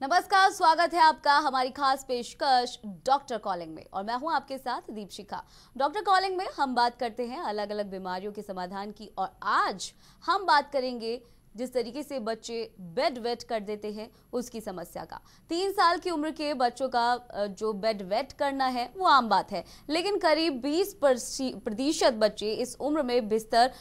नमस्कार, स्वागत है आपका हमारी खास पेशकश डॉक्टर कॉलिंग में। और मैं हूँ आपके साथ दीपशिखा। डॉक्टर कॉलिंग में हम बात करते हैं अलग अलग बीमारियों के समाधान की और आज हम बात करेंगे जिस तरीके से बच्चे बेड वेट कर देते हैं, उसकी समस्या का। तीन साल की उम्र के बच्चों का जो बेड वेट करना है, वो आम बात है। लेकिन करीब 20 प्रतिशत बच्चे इस उम्र में बिस्तर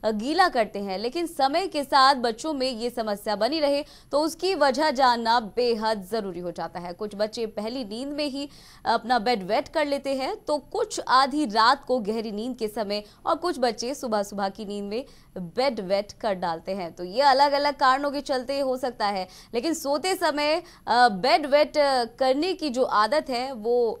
गीला करते हैं। लेकिन समय के साथ बच्चों में ये समस्या बनी रहे तो उसकी वजह जानना बेहद ज़रूरी हो जाता है। कुछ बच्चे पहली नींद में ही अपना बेड वेट कर लेते हैं तो कुछ आधी रात को गहरी नींद के समय और कुछ बच्चे सुबह सुबह की नींद में बेड वेट कर डालते हैं। तो ये अलग अलग अलग कारणों के चलते हो सकता है। लेकिन सोते समय बेड वेट करने की जो आदत है, वो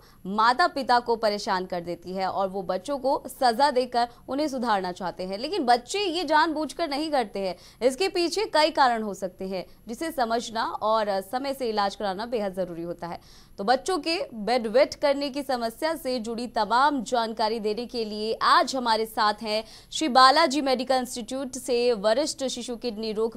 माता पिता को परेशान कर देती है और वो बच्चों को सजा देकर उन्हें सुधारना चाहते हैं। लेकिन बच्चे ये जानबूझकर नहीं करते हैं। इसके पीछे कई कारण हो सकते हैं, जिसे समझना और समय से इलाज कराना बेहद ज़रूरी होता है। तो बच्चों के बेड वेट करने की समस्या से जुड़ी तमाम जानकारी देने के लिए आज हमारे साथ हैं श्री बालाजी मेडिकल इंस्टीट्यूट से वरिष्ठ शिशु किडनी रोग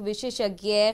विशेषज्ञ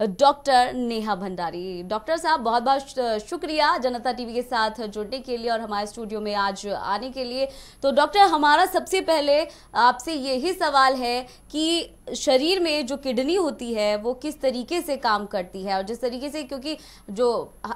डॉक्टर नेहा भंडारी। डॉक्टर साहब, बहुत बहुत शुक्रिया जनता टीवी के साथ जुड़ने के लिए और हमारे स्टूडियो में आज आने के लिए। तो डॉक्टर, हमारा सबसे पहले आपसे यही सवाल है कि शरीर में जो किडनी होती है, वो किस तरीके से काम करती है? और जिस तरीके से क्योंकि जो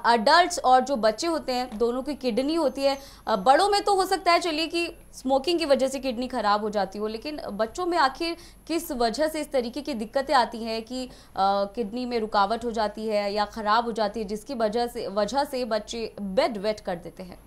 अडल्ट और जो बच्चे होते हैं, दोनों की किडनी होती है। बड़ों में तो हो सकता है, चलिए कि स्मोकिंग की वजह से किडनी खराब हो जाती हो, लेकिन बच्चों में आखिर किस वजह से इस तरीके की दिक्कतें आती हैं कि किडनी में रुकावट हो जाती है या ख़राब हो जाती है, जिसकी वजह से वजह से बच्चे बेड वेट कर देते हैं?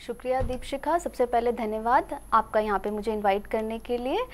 शुक्रिया दीपशिखा, सबसे पहले धन्यवाद आपका यहाँ पे मुझे इनवाइट करने के लिए।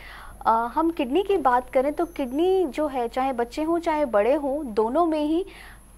आ, हम किडनी की बात करें तो किडनी जो है चाहे बच्चे हों चाहे बड़े हों दोनों में ही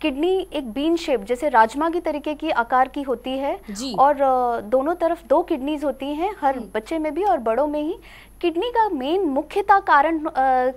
किडनी एक बीन शेप जैसे राजमा की तरीके की आकार की होती है। और दोनों तरफ़ दो किडनीज होती हैं हर हम्म। बच्चे में भी और बड़ों में ही किडनी का मेन मुख्यतः कारण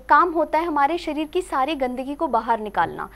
काम होता है हमारे शरीर की सारी गंदगी को बाहर निकालना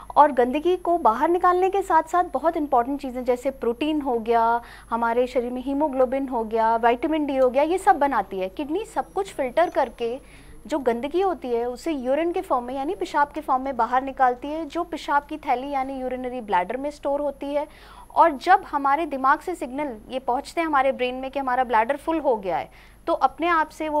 और गंदगी को बाहर निकालने के साथ साथ बहुत इंपॉर्टेंट चीज़ें जैसे प्रोटीन हो गया, हमारे शरीर में हीमोग्लोबिन हो गया वाइटामिन डी हो गया, ये सब बनाती है। किडनी सब कुछ फ़िल्टर करके जो गंदगी होती है, उसे यूरिन के फॉर्म में, यानी पेशाब के फॉर्म में बाहर निकालती है, जो पेशाब की थैली, यानी यूरिनरी ब्लैडर में स्टोर होती है। और जब हमारे दिमाग से सिग्नल ये पहुँचते हैं हमारे ब्रेन में कि हमारा ब्लैडर फुल हो गया है तो अपने आप से वो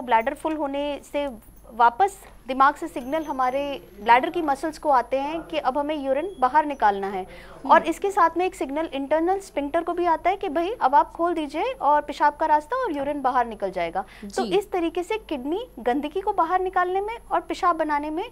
ब्लैडर फुल होने से वापस दिमाग से सिग्नल हमारे ब्लैडर की मसल्स को आते हैं कि अब हमें यूरिन बाहर निकालना है। और हम्म। इसके साथ में एक सिग्नल इंटरनल स्पिंक्टर को भी आता है कि भाई अब आप खोल दीजिए और पेशाब का रास्ता और यूरिन बाहर निकल जाएगा। तो इस तरीके से किडनी गंदगी को बाहर निकालने में और पेशाब बनाने में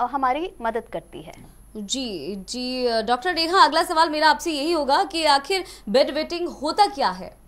हमारी मदद करती है। जी जी डॉक्टर नेहा अगला सवाल मेरा आपसे यही होगा कि आखिर बेड वेटिंग होता क्या है?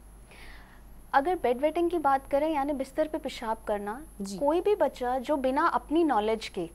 अगर बेड वेटिंग की बात करें यानी बिस्तर पे पेशाब करना कोई भी बच्चा जो बिना अपनी नॉलेज के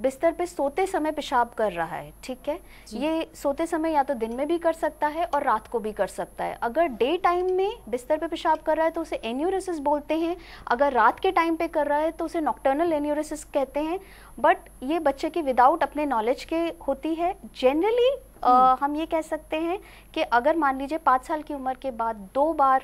बिस्तर पे सोते समय पेशाब कर रहा है ठीक है? ये सोते समय या तो दिन में भी कर सकता है और रात को भी कर सकता है। अगर डे टाइम में बिस्तर पे पेशाब कर रहा है तो उसे एन्यूरेसिस बोलते हैं। अगर रात के टाइम पे कर रहा है तो उसे नॉक्टर्नल एन्यूरेसिस कहते हैं। बट ये बच्चे की विदाउट अपने नॉलेज के होती है। जनरली हम्म। हम ये कह सकते हैं कि अगर मान लीजिए पाँच साल की उम्र के बाद दो बार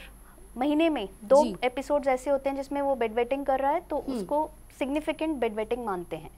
महीने में दो एपिसोड्स ऐसे होते हैं जिसमें वो बेड वेटिंग कर रहा है तो हम्म। उसको सिग्निफिकेंट बेड वेटिंग मानते हैं।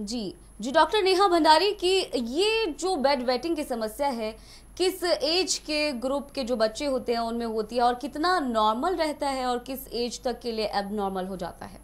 जी। जी डॉक्टर नेहा भंडारी की ये जो बेड वेटिंग की समस्या है किस एज के ग्रुप के जो बच्चे होते हैं उनमें होती है और कितना नॉर्मल रहता है और किस एज तक के लिए नॉर्मल हो जाता है?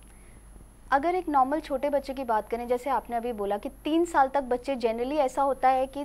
अगर एक नॉर्मल छोटे बच्चे की बात करें जैसे आपने अभी बोला कि तीन साल तक बच्चे जनरली ऐसा होता है कि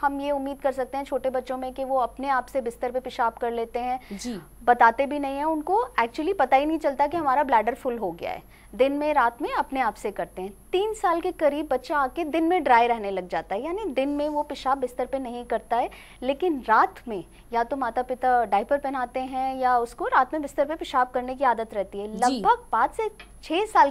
हम ये उम्मीद कर सकते हैं छोटे बच्चों में कि वो अपने आप से बिस्तर पे पेशाब कर लेते हैं। जी। बताते भी नहीं है उनको। एक्चुअली पता ही नहीं चलता कि हमारा ब्लैडर फुल हो गया है। दिन में रात में अपने आप से करते हैं। तीन साल के करीब बच्चा आके दिन में ड्राई रहने लग जाता है। यानी दिन में वो पेशाब बिस्तर पे नहीं करता है लेकिन रात में या तो माता पिता डाइपर पहनाते हैं या उसको रात में बिस्तर पे पेशाब करने की आदत रहती है। लगभग पाँच से छः साल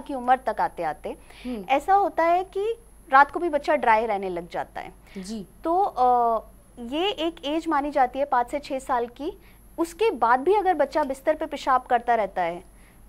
की उम्र तक आते आते हम्म। ऐसा होता है कि रात को भी बच्चा ड्राई रहने लग जाता है। जी। तो आ, ये एक एज मानी जाती है पाँच से छः साल की। उसके बाद भी अगर बच्चा बिस्तर पे पेशाब करता रहता है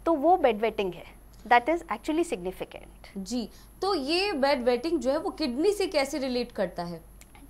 तो वो बेड वेटिंग है। दैट इज़ एक्चुअली सिग्निफिकेंट जी तो ये बेड वेटिंग जो है वो किडनी से कैसे रिलेट करता है?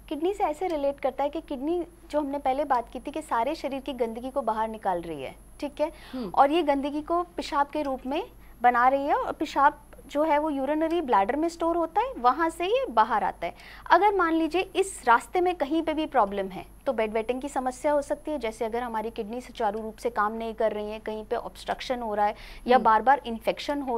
किडनी से ऐसे रिलेट करता है कि किडनी जो हमने पहले बात की थी कि सारे शरीर की गंदगी को बाहर निकाल रही है ठीक है? हम्म। और ये गंदगी को पेशाब के रूप में बना रही है और पेशाब जो है वो यूरिनरी ब्लैडर में स्टोर होता है, वहाँ से ये बाहर आता है। अगर मान लीजिए इस रास्ते में कहीं पे भी प्रॉब्लम है तो बेड वेटिंग की समस्या हो सकती है। जैसे अगर हमारी किडनी सुचारू रूप से काम नहीं कर रही है कहीं पे ऑब्स्ट्रक्शन हो रहा है या हम्म। बार बार इन्फेक्शन हो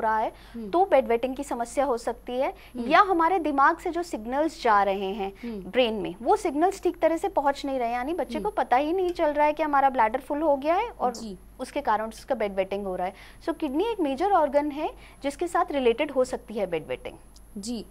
रहा है हम्म। तो बेड वेटिंग की समस्या हो सकती है। हम्म। या हमारे दिमाग से जो सिग्नल्स जा रहे हैं ब्रेन में वो सिग्नल्स ठीक तरह से पहुँच नहीं रहे यानी बच्चे को पता ही नहीं चल रहा है कि हमारा ब्लैडर फुल हो गया है और उसके कारण उसका बेड वेटिंग हो रहा है। सो so, किडनी एक मेजर ऑर्गन है जिसके साथ रिलेटेड हो सकती है बेड वेटिंग जी।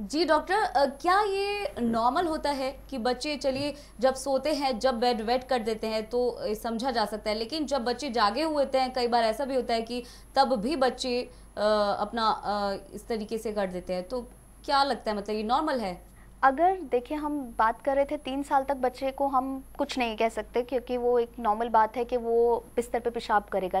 जी डॉक्टर क्या ये नॉर्मल होता है कि बच्चे चलिए जब सोते हैं जब बेड वेट कर देते हैं तो समझा जा सकता है? लेकिन जब बच्चे जागे हुए होते हैं कई बार ऐसा भी होता है कि तब भी बच्चे आ, अपना आ, इस तरीके से कर देते हैं। तो क्या लगता है मतलब ये नॉर्मल है? अगर देखिए हम बात कर रहे थे तीन साल तक बच्चे को हम कुछ नहीं कह सकते क्योंकि वो एक नॉर्मल बात है कि वो बिस्तर पे पेशाब करेगा।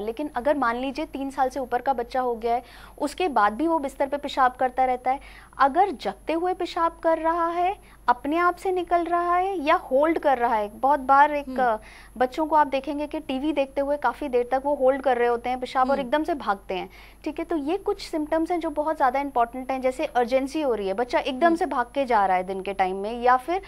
लेकिन अगर मान लीजिए तीन साल से ऊपर का बच्चा हो गया है उसके बाद भी वो बिस्तर पे पेशाब करता रहता है अगर जगते हुए पेशाब कर रहा है अपने आप से निकल रहा है या होल्ड कर रहा है। बहुत बार एक हम्म। बच्चों को आप देखेंगे कि टीवी देखते हुए काफ़ी देर तक वो होल्ड कर रहे होते हैं पेशाब और हम्म। एकदम से भागते हैं। ठीक है तो ये कुछ सिम्टम्स हैं जो बहुत ज़्यादा इंपॉर्टेंट हैं जैसे अर्जेंसी हो रही है। बच्चा एकदम हम्म। से भाग के जा रहा है दिन के टाइम में या फिर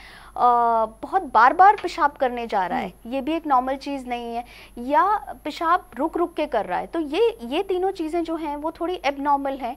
आ, बहुत बार बार पेशाब करने जा रहा है। ये भी एक नॉर्मल चीज़ नहीं है। या पेशाब रुक रुक के कर रहा है। तो ये ये तीनों चीज़ें जो हैं वो थोड़ी एबनॉर्मल हैं।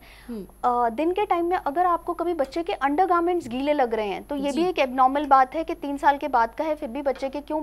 दिन के टाइम में अगर आपको कभी बच्चे के अंडर गीले लग रहे हैं तो ये भी एक एबनॉर्मल बात है कि तीन साल के बाद का है फिर भी बच्चे के क्यों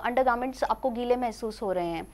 अंडर आपको गीले महसूस हो रहे हैं?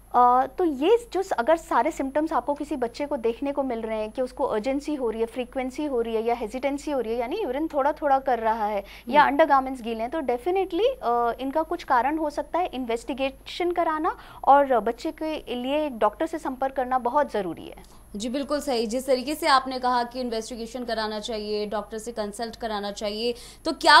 Uh, तो ये जो अगर सारे सिम्टम्स आपको किसी बच्चे को देखने को मिल रहे हैं कि उसको अर्जेंसी हो रही है फ्रीक्वेंसी हो रही है या हेजिटेंसी हो रही है यानी यूरिन थोड़ा थोड़ा कर रहा है या अंडर गार्मेंट्स गीले हैं तो डेफिनेटली uh, इनका कुछ कारण हो सकता है इन्वेस्टिगेशन कराना और बच्चे के लिए डॉक्टर से संपर्क करना बहुत ज़रूरी है। जी बिल्कुल सही। जिस तरीके से आपने कहा कि इन्वेस्टिगेशन कराना चाहिए डॉक्टर से कंसल्ट कराना चाहिए तो क्या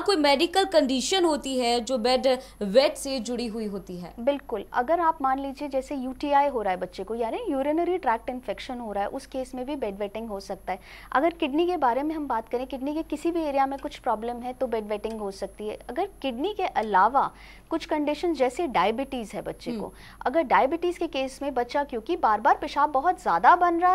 कोई मेडिकल कंडीशन होती है जो बेड वेट से जुड़ी हुई होती है? बिल्कुल। अगर आप मान लीजिए जैसे यूटीआई हो रहा है बच्चे को यानी यूरिनरी ट्रैक्ट इन्फेक्शन हो रहा है उस केस में भी बेड वेटिंग हो सकता है। अगर किडनी के बारे में हम बात करें किडनी के किसी भी एरिया में कुछ प्रॉब्लम है तो बेड वेटिंग हो सकती है। अगर किडनी के अलावा कुछ कंडीशन जैसे डायबिटीज़ है बच्चे को हम्म। अगर डायबिटीज़ के केस में बच्चा क्योंकि बार बार पेशाब बहुत ज़्यादा बन रहा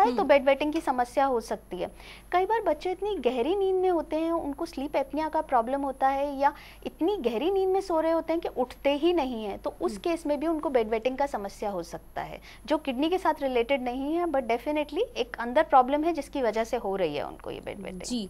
है है तो बेड हम्म। वेटिंग की समस्या हो सकती है कई बार बच्चे इतनी गहरी नींद में होते हैं उनको स्लीप एपनिया का प्रॉब्लम होता है या इतनी गहरी नींद में सो रहे होते हैं कि उठते ही नहीं है तो उस केस हम्म। में भी उनको बेड वेटिंग का समस्या हो सकता है जो किडनी के साथ रिलेटेड नहीं है बट डेफिनेटली एक अंदर प्रॉब्लम है जिसकी वजह से हो रही है उनको ये बेड वेटिंग जी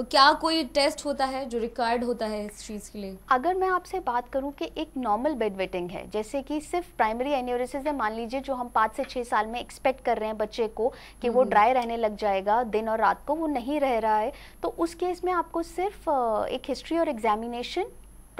तो क्या कोई टेस्ट होता है जो रिक्वायर्ड होता है इस चीज़ के लिए अगर मैं आपसे बात करूँ कि एक नॉर्मल बेड वेटिंग है जैसे कि सिर्फ़ प्राइमरी एन्यूरिसिस है मान लीजिए जो हम पाँच से छः साल में एक्सपेक्ट कर रहे हैं बच्चे को कि वो ड्राई हम्म। रहने लग जाएगा दिन और रात को वो नहीं रह रहा है तो उस केस में आपको सिर्फ़ एक हिस्ट्री और एग्जामिनेशन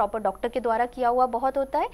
प्रॉपर डॉक्टर के द्वारा किया हुआ बहुत होता है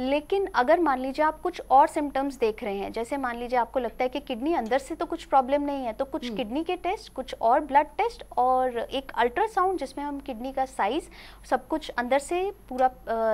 लेकिन अगर मान लीजिए आप कुछ और सिम्टम्स देख रहे हैं जैसे मान लीजिए आपको लगता है कि किडनी अंदर से तो कुछ प्रॉब्लम नहीं है तो कुछ किडनी हम्म। के टेस्ट कुछ और ब्लड टेस्ट और एक अल्ट्रासाउंड जिसमें हम किडनी का साइज़ सब कुछ अंदर से पूरा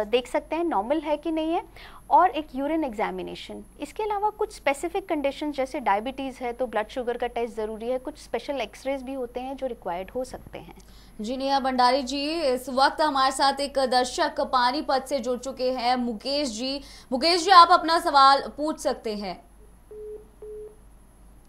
देख सकते हैं नॉर्मल है कि नहीं है और एक यूरिन एग्जामिनेशन इसके अलावा कुछ स्पेसिफिक कंडीशन जैसे डायबिटीज़ है तो ब्लड शुगर का टेस्ट ज़रूरी है। कुछ स्पेशल एक्सरेज भी होते हैं जो रिक्वायर्ड हो सकते हैं। जी, नेहा भंडारी जी, इस वक्त हमारे साथ एक दर्शक पानीपत से जुड़ चुके हैं, मुकेश जी। मुकेश जी, आप अपना सवाल पूछ सकते हैं।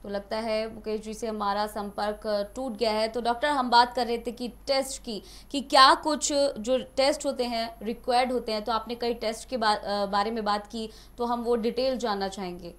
तो लगता है मुकेश जी से हमारा संपर्क टूट गया है। तो डॉक्टर, हम बात कर रहे थे कि टेस्ट की, कि क्या कुछ जो टेस्ट होते हैं रिक्वायर्ड होते हैं तो आपने कई टेस्ट के बारे में बात की तो हम वो डिटेल जानना चाहेंगे।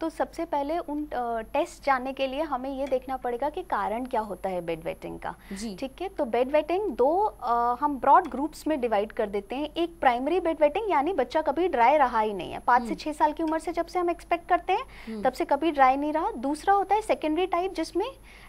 तो सबसे पहले उन टेस्ट जानने के लिए हमें ये देखना पड़ेगा कि कारण क्या होता है बेड वेटिंग का। ठीक है? तो बेड वेटिंग दो आ, हम ब्रॉड ग्रुप्स में डिवाइड कर देते हैं। एक प्राइमरी बेड वेटिंग यानी बच्चा कभी ड्राई रहा ही नहीं है। पाँच से हम्म। छः साल की उम्र से जब से हम एक्सपेक्ट करते हैं हम्म। तब से कभी ड्राई नहीं रहा। दूसरा होता है सेकेंडरी टाइप जिसमें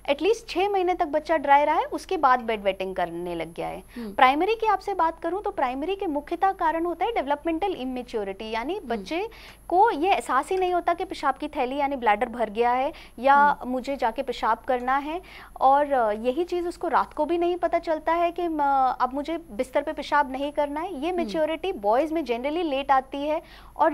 एटलीस्ट छः महीने तक बच्चा ड्राई रहा है उसके बाद बेड वेटिंग करने लग गया है। प्राइमरी हम्म। की आपसे बात करूँ तो प्राइमरी के मुख्यतः कारण होता है डेवलपमेंटल इमेच्योरिटी यानी बच्चे को ये एहसास ही नहीं होता कि पेशाब की थैली यानी ब्लैडर भर गया है या हम्म। मुझे जाके पेशाब करना है और यही चीज़ उसको रात को भी नहीं पता चलता है कि अब मुझे बिस्तर पे पेशाब नहीं करना है ये मेच्योरिटी हम्म। बॉयज़ में जनरली लेट आती है और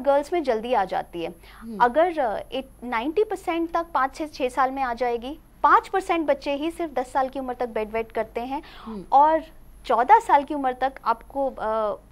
गर्ल्स में जल्दी आ जाती है हम्म। अगर नाइन्टी परसेंट तक पाँच से छः साल में आ जाएगी पाँच परसेंट बच्चे ही सिर्फ़ दस साल की उम्र तक बेड वेट करते हैं और चौदह साल की उम्र तक आपको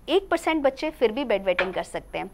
एक परसेंट बच्चे फिर भी बेड वेटिंग कर सकते हैं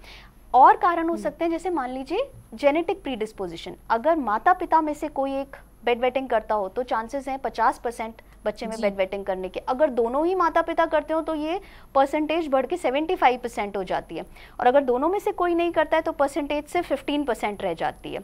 और कारण हो। सकते हैं जैसे मान लीजिए जेनेटिक प्रीडिस्पोजिशन अगर माता पिता में से कोई एक बेड वेटिंग करता हो तो चांसेस हैं पचास परसेंट बच्चे में बेड वेटिंग करने के। अगर दोनों ही माता पिता करते हो तो ये परसेंटेज बढ़ के सेवेंटी फाइव परसेंट हो जाती है। और अगर दोनों में से कोई नहीं करता है तो परसेंटेज से फिफ्टीन परसेंट रह जाती है।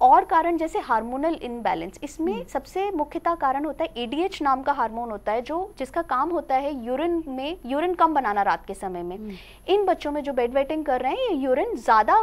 और कारण जैसे हार्मोनल इनबैलेंस इसमें हम्म। सबसे मुख्यतः कारण होता है एडीएच नाम का हार्मोन होता है जो जिसका काम होता है यूरिन में यूरिन कम बनाना रात के समय में। हम्म। इन बच्चों में जो बेड वेटिंग कर रहे हैं ये यूरिन ज़्यादा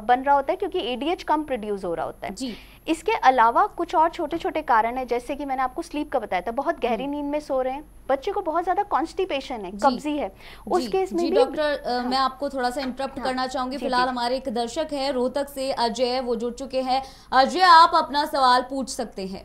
बन रहा होता है क्योंकि एडीएच कम प्रोड्यूस हो रहा होता है। जी। इसके अलावा कुछ और छोटे छोटे कारण है जैसे कि मैंने आपको स्लीप का बताया था बहुत गहरी हम्म। नींद में सो रहे हैं बच्चे को बहुत ज़्यादा कॉन्स्टिपेशन है कब्जी है। उस केस में डॉक्टर हाँ। मैं आपको थोड़ा सा इंटरप्ट हाँ, करना चाहूँगी फ़िलहाल हमारे एक दर्शक है रोहतक से अजय वो जुड़ चुके हैं। अजय आप अपना सवाल पूछ सकते हैं।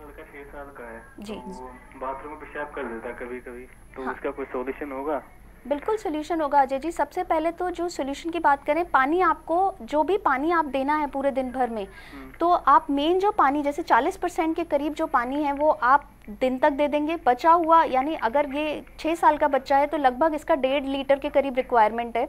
लड़का छह साल का है जी। तो बाथरूम में पेशाब कर देता कभी कभी तो हाँ। इसका कोई सोल्यूशन होगा? बिल्कुल सोल्यूशन होगा अजय जी। सबसे पहले तो जो सोल्यूशन की बात करें पानी आपको जो भी पानी आप देना है पूरे दिन भर में हम्म। तो आप मेन जो पानी जैसे 40 परसेंट के करीब जो पानी है वो आप दिन तक दे देंगे। बचा हुआ यानी अगर ये छः साल का बच्चा है तो लगभग इसका डेढ़ लीटर के करीब रिक्वायरमेंट है।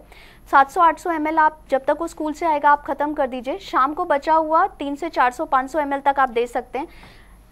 700-800 एम आप जब तक वो स्कूल से आएगा आप ख़त्म कर दीजिए। शाम को बचा हुआ तीन से 400-500 एम तक आप दे सकते हैं।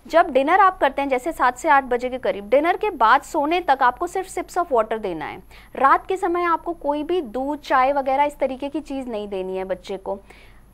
जब डिनर आप करते हैं, जैसे सात से आठ बजे के करीब, डिनर के बाद सोने तक आपको सिर्फ़ सिप्स ऑफ़ वाटर देना है। रात के समय आपको कोई भी दूध, चाय वगैरह इस तरीके की चीज़ नहीं देनी है बच्चे को।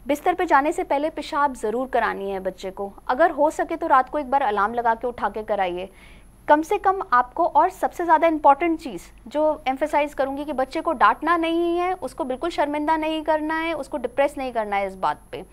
बिस्तर पे जाने से पहले पेशाब ज़रूर करानी है बच्चे को। अगर हो सके तो रात को एक बार अलार्म लगा के उठा के कराइए। कम से कम आपको और सबसे ज़्यादा इंपॉर्टेंट चीज़, जो एम्फेसाइज करूँगी कि बच्चे को डांटना नहीं है, उसको बिल्कुल शर्मिंदा नहीं करना है, उसको डिप्रेस नहीं करना है इस बात पे।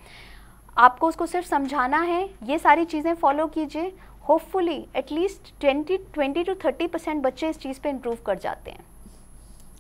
आपको उसको सिर्फ़ समझाना है, ये सारी चीज़ें फॉलो कीजिए। Hopefully at least twenty twenty to thirty percent बच्चे इस चीज़ पे इम्प्रूव कर जाते हैं।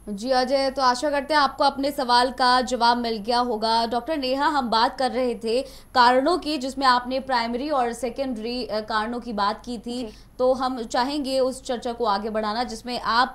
जी अजय तो आशा करते हैं आपको अपने सवाल का जवाब मिल गया होगा। डॉक्टर नेहा हम बात कर रहे थे कारणों की जिसमें आपने प्राइमरी और सेकेंडरी कारणों की बात की थी। तो हम चाहेंगे उस चर्चा को आगे बढ़ाना जिसमें आप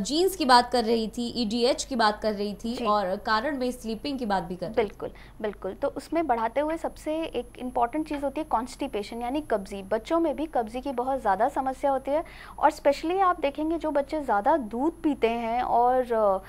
जीन्स की बात कर रही थी ईडीएच e की बात कर रही थी और कारण में स्लीपिंग की बात भी कर बिल्कुल बिल्कुल। तो उसमें बढ़ाते हुए सबसे एक इंपॉर्टेंट चीज़ होती है कॉन्स्टिपेशन यानी कब्जी। बच्चों में भी कब्जी की बहुत ज़्यादा समस्या होती है और स्पेशली आप देखेंगे जो बच्चे ज़्यादा दूध पीते हैं और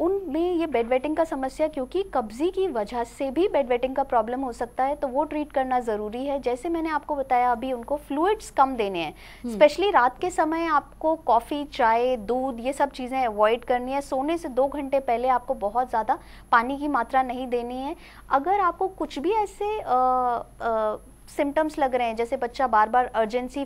उनमें ये बेड वेटिंग का समस्या क्योंकि कब्जी की वजह से भी बेड वेटिंग का प्रॉब्लम हो सकता है तो वो ट्रीट करना ज़रूरी है। जैसे मैंने आपको बताया अभी उनको फ्लूइड्स कम देने हैं। स्पेशली हम्म। रात के समय आपको कॉफ़ी चाय दूध ये सब चीज़ें अवॉइड करनी है। सोने से दो घंटे पहले आपको बहुत ज़्यादा पानी की मात्रा नहीं देनी है। अगर आपको कुछ भी ऐसे आ, आ, सिम्टम्स लग रहे हैं। जैसे बच्चा बार बार अर्जेंसी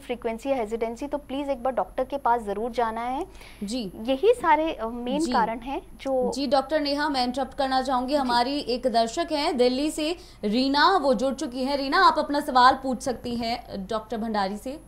फ्रीक्वेंसी हेजिडेंसी तो प्लीज़ एक बार डॉक्टर के पास ज़रूर जाना है। जी। यही सारे मेन कारण हैं जो जी डॉक्टर नेहा मैं इंटरप्ट करना चाहूँगी। हमारी एक दर्शक है दिल्ली से रीना वो जुड़ चुकी है। रीना आप अपना सवाल पूछ सकती हैं डॉक्टर भंडारी से।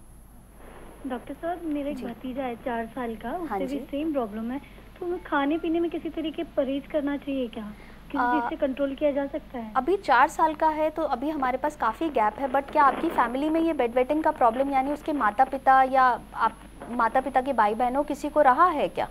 डॉक्टर साहब मेरा एक भतीजा है चार साल का उससे हाँ भी सेम प्रॉब्लम है। तो खाने पीने में किसी तरीके परहेज करना चाहिए क्या? किस कंट्रोल किया जा सकता है? अभी चार साल का है तो अभी हमारे पास काफ़ी गैप है बट क्या आपकी फैमिली में ये बेड वेटिंग का प्रॉब्लम यानी उसके माता पिता या आप माता पिता के भाई बहनों किसी को रहा है क्या?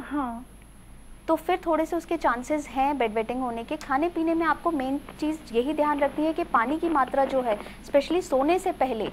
हाँ तो फिर थोड़े से उसके चांसेस हैं बेड वेटिंग होने के। खाने पीने में आपको मेन चीज़ यही ध्यान रखनी है कि पानी की मात्रा जो है स्पेशली सोने से पहले,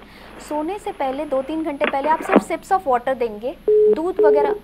सोने से पहले दो तीन घंटे पहले आप सिर्फ़ सिप्स ऑफ़ वाटर देंगे। दूध वगैरह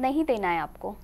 नहीं देना है आपको।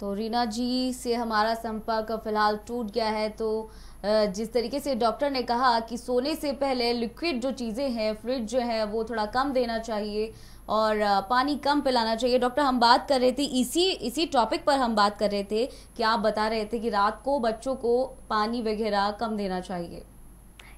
तो रीना जी से हमारा संपर्क फ़िलहाल टूट गया है। तो जिस तरीके से डॉक्टर ने कहा कि सोने से पहले लिक्विड जो चीज़ें हैं, फ्रिज जो है, वो थोड़ा कम देना चाहिए और पानी कम पिलाना चाहिए। डॉक्टर, हम बात कर रहे थे, इसी इसी टॉपिक पर हम बात कर रहे थे कि आप बता रहे थे कि रात को बच्चों को पानी वगैरह कम देना चाहिए।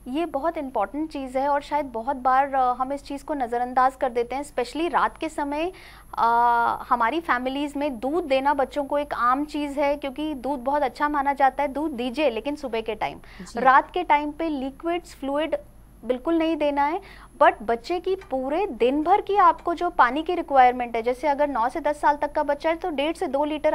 ये बहुत इंपॉर्टेंट चीज़ है और शायद बहुत बार हम इस चीज़ को नज़रअंदाज कर देते हैं स्पेशली रात के समय आ, हमारी फैमिलीज़ में दूध देना बच्चों को एक आम चीज़ है क्योंकि दूध बहुत अच्छा माना जाता है दूध दीजिए लेकिन सुबह के टाइम रात के टाइम पे लिक्विड्स फ्लूड बिल्कुल नहीं देना है बट बच्चे की पूरे दिन भर की आपको जो पानी की रिक्वायरमेंट है जैसे अगर 9 से 10 साल तक का बच्चा है तो डेढ़ से दो लीटर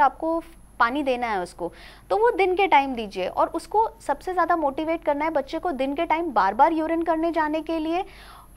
आपको पानी देना है उसको तो वो दिन के टाइम दीजिए। और उसको सबसे ज़्यादा मोटिवेट करना है बच्चे को दिन के टाइम बार बार यूरिन करने जाने के लिए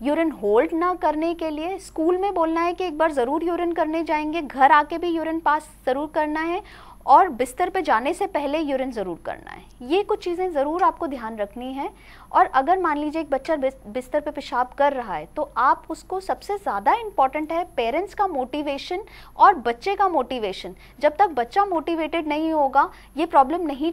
यूरिन होल्ड ना करने के लिए। स्कूल में बोलना है कि एक बार ज़रूर यूरिन करने जाएँगे, घर आके भी यूरिन पास ज़रूर करना है। और बिस्तर पे जाने से पहले यूरिन ज़रूर करना है। ये कुछ चीज़ें ज़रूर आपको ध्यान रखनी है। और अगर मान लीजिए एक बच्चा बिस्तर पे पेशाब कर रहा है तो आप उसको सबसे ज़्यादा इंपॉर्टेंट है पेरेंट्स का मोटिवेशन और बच्चे का मोटिवेशन जब तक बच्चा मोटिवेटेड नहीं होगा, ये प्रॉब्लम नहीं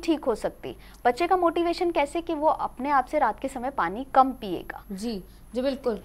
ठीक हो सकती। बच्चे का मोटिवेशन कैसे कि वो अपने आप से रात के समय पानी कम पिएगा? जी जी, बिल्कुल।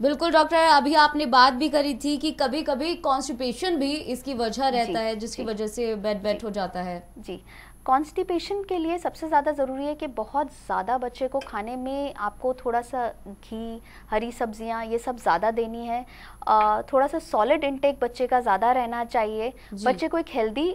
बिल्कुल डॉक्टर अभी आपने बात भी करी थी कि कभी कभी कॉन्स्टिपेशन भी इसकी वजह रहता है जिसकी वजह से बेड बेड हो जाता है। जी। कॉन्स्टिपेशन के लिए सबसे ज़्यादा ज़रूरी है कि बहुत ज़्यादा बच्चे को खाने में आपको थोड़ा सा घी हरी सब्ज़ियाँ ये सब ज़्यादा देनी है। आ, थोड़ा सा सॉलिड इनटेक बच्चे का ज़्यादा रहना चाहिए। बच्चे को एक हेल्दी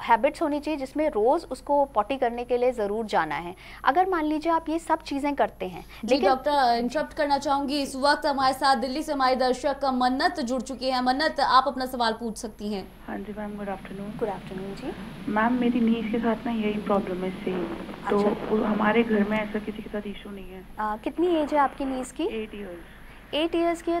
हैबिट्स होनी चाहिए जिसमें रोज़ उसको पॉटी करने के लिए ज़रूर जाना है। अगर मान लीजिए आप ये सब चीज़ें करते हैं लेकिन डॉक्टर इंटरप्ट करना चाहूँगी। इस वक्त हमारे साथ दिल्ली से हमारे दर्शक मन्नत जुड़ चुकी है। मन्नत आप अपना सवाल पूछ सकती हैं। हाँ जी ma'am good afternoon good afternoon जी। मैम मेरी नीज के साथ ना यही प्रॉब्लम है सेम तो अच्छा। हमारे घर में ऐसा किसी के साथ इशू नहीं है. आ, कितनी एज है आपकी नीज की? एट ईयर्स एट ईयर्स की है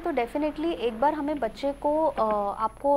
तो डेफिनेटली एक बार हमें बच्चे को आपको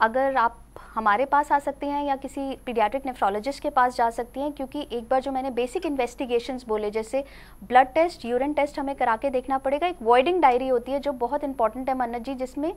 अगर आप हमारे पास आ सकते हैं या किसी पीडियाट्रिक नेफ्रोलॉजिस्ट के पास जा सकती हैं क्योंकि एक बार जो मैंने बेसिक इन्वेस्टिगेशंस बोले जैसे ब्लड टेस्ट यूरिन टेस्ट हमें करा के देखना पड़ेगा। एक वॉइडिंग डायरी होती है जो बहुत इंपॉर्टेंट है मन्नत जी जिसमें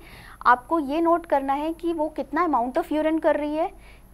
आपको ये नोट करना है कि वो कितना अमाउंट ऑफ़ यूरिन कर रही है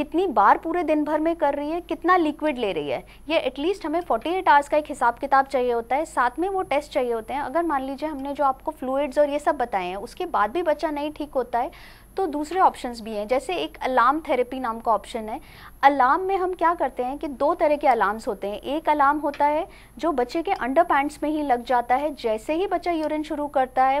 कितनी बार पूरे दिन भर में कर रही है, कितना लिक्विड ले रही है? ये एटलीस्ट हमें 48 आवर्स का एक हिसाब किताब चाहिए होता है, साथ में वो टेस्ट चाहिए होते हैं। अगर मान लीजिए हमने जो आपको फ्लूइड्स और ये सब बताए हैं, उसके बाद भी बच्चा नहीं ठीक होता है तो दूसरे ऑप्शंस भी हैं। जैसे एक अलार्म थेरेपी नाम का ऑप्शन है। अलार्म में हम क्या करते हैं कि दो तरह के अलार्म्स होते हैं। एक अलार्म होता है जो बच्चे के अंडर पैंट्स में ही लग जाता है। जैसे ही बच्चा यूरिन शुरू करता है,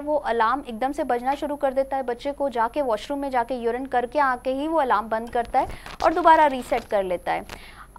वो अलार्म एकदम से बजना शुरू कर देता है बच्चे को। जाके वॉशरूम में जाके यूरिन करके आके ही वो अलार्म बंद करता है और दोबारा रीसेट कर लेता है।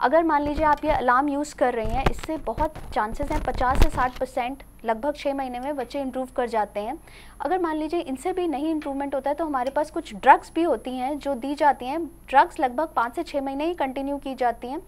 अगर मान लीजिए आप ये अलार्म यूज़ कर रही हैं, इससे बहुत चांसेस हैं 50 से 60 परसेंट लगभग छः महीने में बच्चे इम्प्रूव कर जाते हैं। अगर मान लीजिए इनसे भी नहीं इम्प्रूवमेंट होता है तो हमारे पास कुछ ड्रग्स भी होती हैं जो दी जाती हैं। ड्रग्स लगभग पाँच से छः महीने ही कंटिन्यू की जाती हैं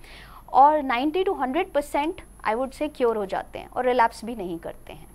और 90 to 100 percent I would say cure हो जाते हैं और रिलैप्स भी नहीं करते हैं।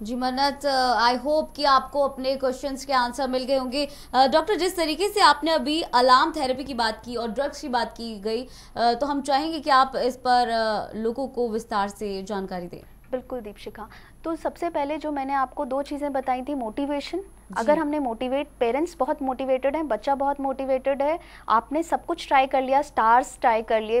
जी मन्नत आई होप कि आपको अपने क्वेश्चंस के आंसर मिल गए होंगे। डॉक्टर जिस तरीके से आपने अभी अलार्म थेरेपी की बात की और ड्रग्स की बात की गई तो हम चाहेंगे कि आप इस पर लोगों को विस्तार से जानकारी दें। बिल्कुल दीपशिखा। तो सबसे पहले जो मैंने आपको दो चीज़ें बताई थी मोटिवेशन अगर हमने मोटिवेट पेरेंट्स बहुत मोटिवेटेड हैं बच्चा बहुत मोटिवेटेड है आपने सब कुछ ट्राई कर लिया स्टार्स ट्राई कर लिए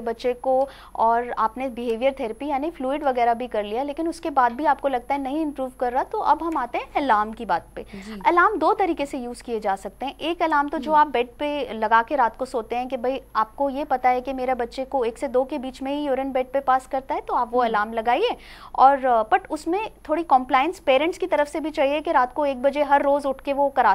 बच्चे को और आपने बिहेवियर थेरेपी यानी फ्लूड वगैरह भी कर लिया लेकिन उसके बाद भी आपको लगता है नहीं इम्प्रूव कर रहा तो अब हम आते हैं अलार्म की बात पे। अलार्म दो तरीके से यूज़ किए जा सकते हैं। एक अलार्म तो जो आप बेड पे लगा के रात को सोते हैं कि भाई आपको ये पता है कि मेरा बच्चे को एक से दो के बीच में ही यूरिन बेड पे पास करता है तो आप वो अलार्म लगाइए। और बट उसमें थोड़ी कॉम्प्लाइंस पेरेंट्स की तरफ़ से भी चाहिए कि रात को एक बजे हर रोज़ उठ के वो करा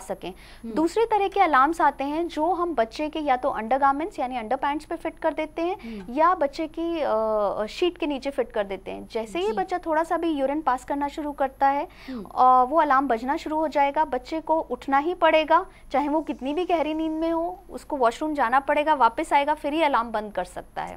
सकें हम्म। दूसरे तरह के अलार्म्स आते हैं जो हम बच्चे के या तो अंडर गार्मेंट्स यानी अंडर पैंट्स पे फिट कर देते हैं हम्म। या बच्चे की शीट के नीचे फिट कर देते हैं जैसे ही बच्चा थोड़ा सा भी यूरिन पास करना शुरू करता है हम्म। वो अलार्म बजना शुरू हो जाएगा बच्चे को उठना ही पड़ेगा चाहे वो कितनी भी गहरी नींद में हो उसको वॉशरूम जाना पड़ेगा वापस आएगा फिर ही अलार्म बंद कर सकता है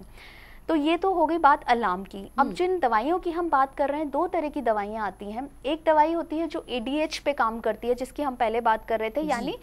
तो ये तो हो गई बात अलार्म की। अब हम्म। जिन दवाइयों की हम बात कर रहे हैं दो तरह की दवाइयाँ आती हैं। एक दवाई होती है जो एडीएच पे काम करती है जिसकी हम पहले बात कर रहे थे यानी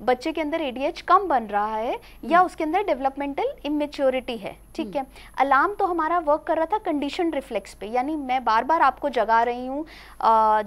बच्चे के अंदर एडीएच कम बन रहा है या हम्म। उसके अंदर डेवलपमेंटल इमेच्योरिटी है ठीक हम्म। है अलार्म तो हमारा वर्क कर रहा था कंडीशन रिफ्लेक्स पे यानी मैं बार बार आपको जगा रही हूँ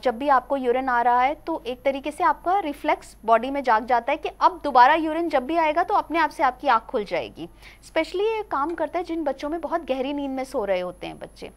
जब भी आपको यूरिन आ रहा है तो एक तरीके से आपका रिफ्लेक्स बॉडी में जाग जाता है कि अब दोबारा यूरिन जब भी आएगा तो अपने आप से आपकी आँख खुल जाएगी स्पेशली ये काम करता है जिन बच्चों में बहुत गहरी नींद में सो रहे होते हैं बच्चे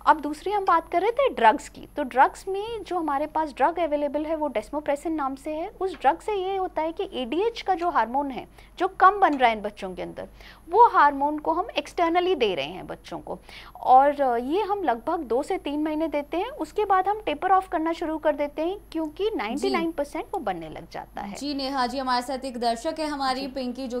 अब दूसरी हम बात कर रहे थे ड्रग्स की। तो ड्रग्स में जो हमारे पास ड्रग अवेलेबल है वो डेस्मोप्रेसिन नाम से है। उस ड्रग से ये होता है कि एडीएच का जो हार्मोन है जो कम बन रहा है इन बच्चों के अंदर वो हार्मोन को हम एक्सटर्नली दे रहे हैं बच्चों को। और ये हम लगभग दो से तीन महीने देते हैं। उसके बाद हम टेपर ऑफ़ करना शुरू कर देते हैं क्योंकि 99 परसेंट वो बनने लग जाता है। जी नेहा जी हमारे साथ एक दर्शक है हमारी पिंकी जो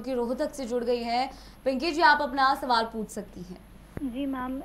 कि रोहतक से जुड़ गई है। पिंकी जी आप अपना सवाल पूछ सकती हैं। जी मैम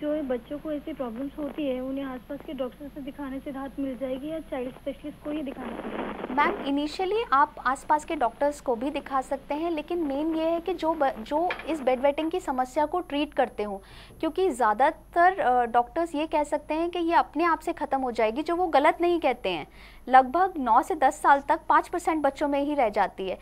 जो बच्चों को ऐसी प्रॉब्लम्स होती है उन्हें आसपास के डॉक्टर से दिखाने से राहत मिल जाएगी या चाइल्ड स्पेशलिस्ट को ही दिखाना चाहिए मैम इनिशियली आप आसपास के डॉक्टर्स को भी दिखा सकते हैं लेकिन मेन ये है कि जो ब, जो इस बेड वेटिंग की समस्या को ट्रीट करते हो क्योंकि ज़्यादातर डॉक्टर्स ये कह सकते हैं कि ये अपने आप से ख़त्म हो जाएगी जो वो गलत नहीं कहते हैं। लगभग 9 से 10 साल तक 5 परसेंट बच्चों में ही रह जाती है।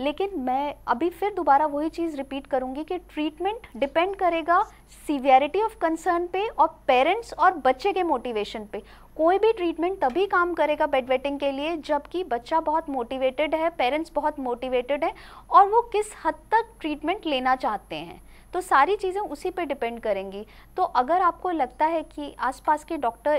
लेकिन मैं अभी फिर दोबारा वही चीज़ रिपीट करूँगी कि ट्रीटमेंट डिपेंड करेगा सीवियरिटी ऑफ़ कंसर्न पे और पेरेंट्स और बच्चे के मोटिवेशन पे। कोई भी ट्रीटमेंट तभी काम करेगा बेड वेटिंग के लिए जबकि बच्चा बहुत मोटिवेटेड है पेरेंट्स बहुत मोटिवेटेड है और वो किस हद तक ट्रीटमेंट लेना चाहते हैं। तो सारी चीज़ें उसी पे डिपेंड करेंगी। तो अगर आपको लगता है कि आसपास के डॉक्टर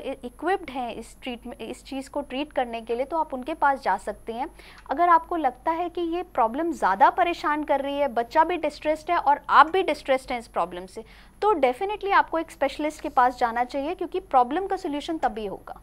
इक्विप्ड हैं इस ट्रीटमेंट इस चीज़ को ट्रीट करने के लिए तो आप उनके पास जा सकते हैं। अगर आपको लगता है कि ये प्रॉब्लम ज़्यादा परेशान कर रही है, बच्चा भी डिस्ट्रेस्ड है और आप भी डिस्ट्रेस्ड हैं इस प्रॉब्लम से तो डेफिनेटली आपको एक स्पेशलिस्ट के पास जाना चाहिए, क्योंकि प्रॉब्लम का सोल्यूशन तभी होगा।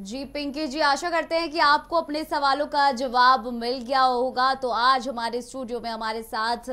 जी पिंकी जी, आशा करते हैं कि आपको अपने सवालों का जवाब मिल गया होगा। तो आज हमारे स्टूडियो में हमारे साथ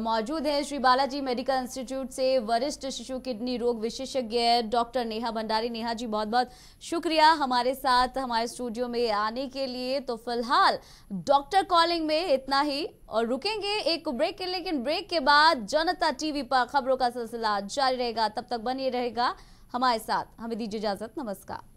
मौजूद हैं श्री बालाजी मेडिकल इंस्टीट्यूट से वरिष्ठ शिशु किडनी रोग विशेषज्ञ डॉक्टर नेहा भंडारी। नेहा जी, बहुत बहुत शुक्रिया हमारे साथ हमारे स्टूडियो में आने के लिए। तो फ़िलहाल डॉक्टर कॉलिंग में इतना ही और रुकेंगे एक ब्रेक के, लेकिन ब्रेक के बाद जनता टीवी पर खबरों का सिलसिला जारी रहेगा। तब तक बनी रहेगा हमारे साथ। हमें दीजिए इजाज़त। नमस्कार।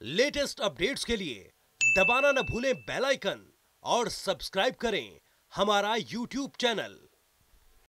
लेटेस्ट अपडेट्स के लिए दबाना न भूलें बेल आइकन और सब्सक्राइब करें हमारा यूट्यूब चैनल।